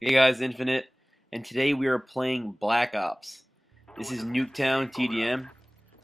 Hey guys, Infinite, and today we are playing Black Ops. This is Nuketown TDM.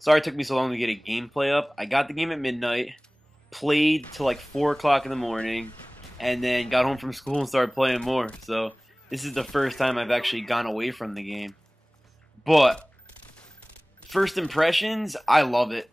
Sorry it took me so long to get a gameplay up. I got the game at midnight, played till like 4 o'clock in the morning, and then got home from school and started playing more. So this is the first time I've actually gone away from the game. But, first impressions, I love it.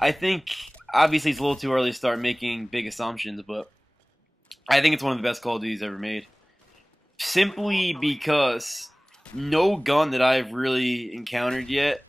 I think, obviously it's a little too early to start making big assumptions, but I think it's one of the best Call of Duties ever made simply because no gun that I've really encountered yet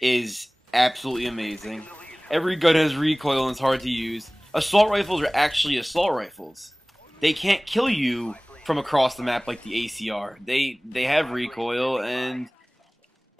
is absolutely amazing. Every gun has recoil and it's hard to use. Assault rifles are actually assault rifles. They can't kill you from across the map like the ACR. They they have recoil and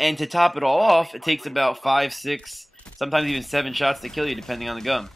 and to top it all off, it takes about five, six, sometimes even seven shots to kill you depending on the gun.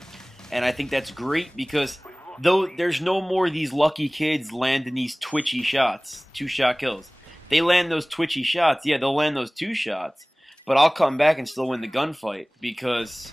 And I think that's great because though there's no more of these lucky kids landing these twitchy shots, two shot kills. They land those twitchy shots, yeah, they'll land those two shots, but I'll come back and still win the gunfight because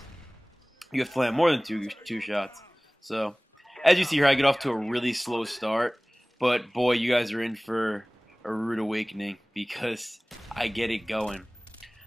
you have to land more than two two shots. So, as you see here, I get off to a really slow start, but boy, you guys are in for a rude awakening because I get it going.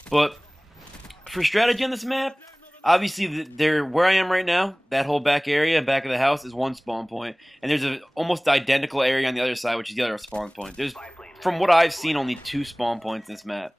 But for strategy on this map, obviously there where I am right now, that whole back area, and back of the house, is one spawn point, and there's an almost identical area on the other side, which is the other spawn point. There's, from what I've seen, only two spawn points in this map,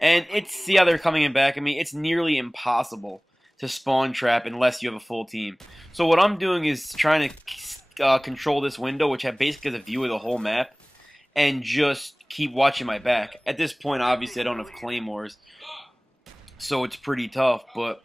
and it's see how they're coming in back at me. It's nearly impossible to spawn trap unless you have a full team. So what I'm doing is trying to uh, control this window, which basically has a view of the whole map, and just keep watching my back. At this point, obviously, I don't have claymores, so it's pretty tough, but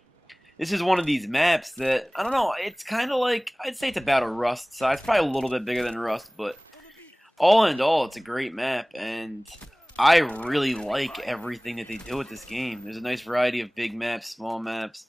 this is one of these maps that I don't know. It's kind of like I'd say it's about a Rust size, probably a little bit bigger than Rust, but all in all, it's a great map, and I really like everything that they do with this game. There's a nice variety of big maps, small maps,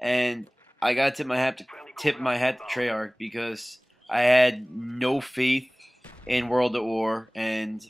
and I gotta tip my hat to tip my hat to Treyarch because I had no faith in World at War, and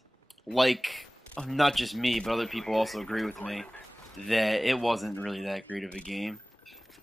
like not just me, but other people also agree with me that it wasn't really that great of a game.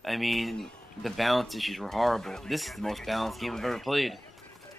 I mean, the balance issues were horrible. This is the most balanced game I've ever played.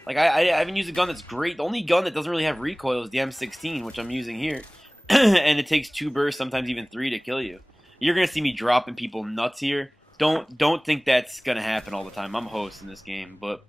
Like, I, I haven't used a gun that's great. The only gun that doesn't really have recoil is the M16, which I'm using here. and it takes two bursts, sometimes even three, to kill you. You're going to see me dropping people nuts here. Don't don't think that's going to happen all the time. I'm hosting this game, but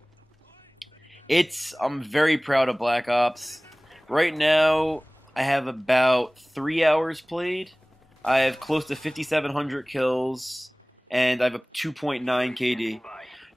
it's I'm very proud of Black Ops. Right now, I have about three hours played. I have close to 5,700 kills and I have a 2.9 KD.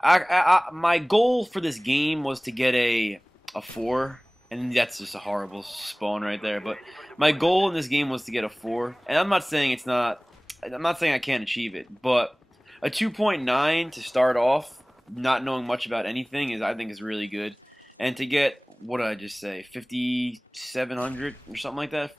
I, I, I, my goal for this game was to get a a four, and that's just a horrible spawn right there. But my goal in this game was to get a four, and I'm not saying it's not. I'm not saying I can't achieve it, but a 2.9 to start off, not knowing much about anything, is I think is really good. And to get what did I just say, 5,700 or something like that,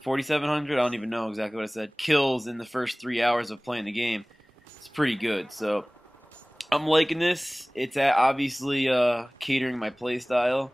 4,700. I don't even know exactly what I said. Kills in the first three hours of playing the game pretty good. So I'm liking this. It's at obviously uh, catering my playstyle.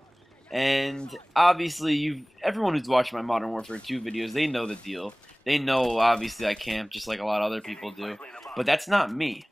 And obviously, you everyone who's watched my Modern Warfare 2 videos, they know the deal. They know, obviously, I camp just like a lot of other people do. But that's not me.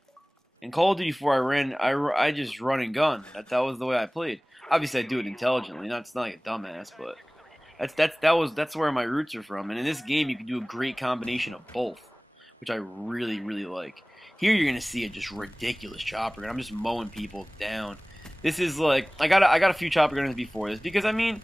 In Call of Duty 4, I ran, I, I just run and gun. That, that was the way I played. Obviously, I do it intelligently. Not, it's not like a dumbass, but that's that's that was that's where my roots are from. And in this game, you can do a great combination of both, which I really really like. Here you're gonna see a just ridiculous chopper gun. I'm just mowing people down. This is like I got a, I got a few chopper guns before this because I mean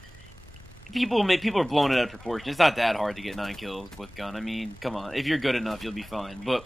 people may people are blowing it out of proportion. It's not that hard to get nine kills with gun. I mean, come on, if you're good enough, you'll be fine. But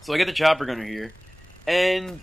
so I get the chopper gunner here, and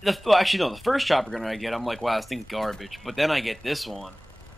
the well, actually no, the first chopper gunner I get, I'm like, wow, this thing's garbage. But then I get this one,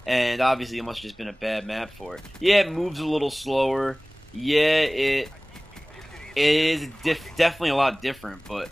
and obviously it must have just been a bad map for it. Yeah, it moves a little slower. Yeah, it it is definitely a lot different, but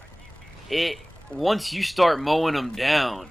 it once you start mowing them down,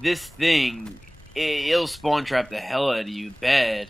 this thing it, will spawn trap the hell out of you bad.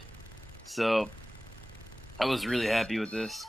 So I was really happy with this.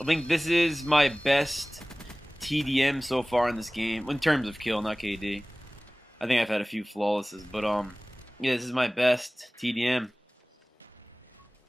I think this is my best TDM so far in this game in terms of kill, not KD. I think I've had a few flawlesses, but um, yeah, this is my best TDM.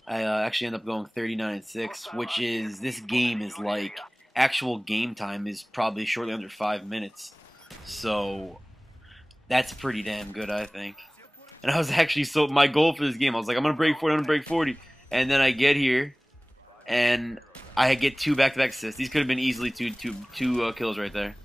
I uh, actually end up going 39 and 6, which is this game is like actual game time is probably shortly under 5 minutes. So that's pretty damn good, I think. And I was actually so my goal for this game. I was like, I'm gonna break 40. I'm gonna break 40. And then I get here, and I get two back-to-back assists. These could have been easily two two two uh, kills right there.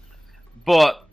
But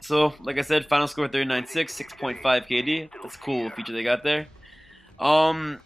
so, like I said, final score 39.6, 6.5 KD. That's cool feature they got there. Um,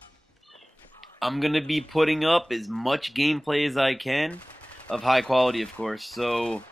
I'm gonna be putting up as much gameplay as I can, of high quality, of course. So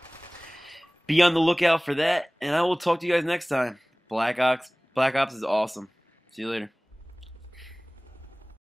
be on the lookout for that, and I will talk to you guys next time. Black Ops, Black Ops is awesome. See you later.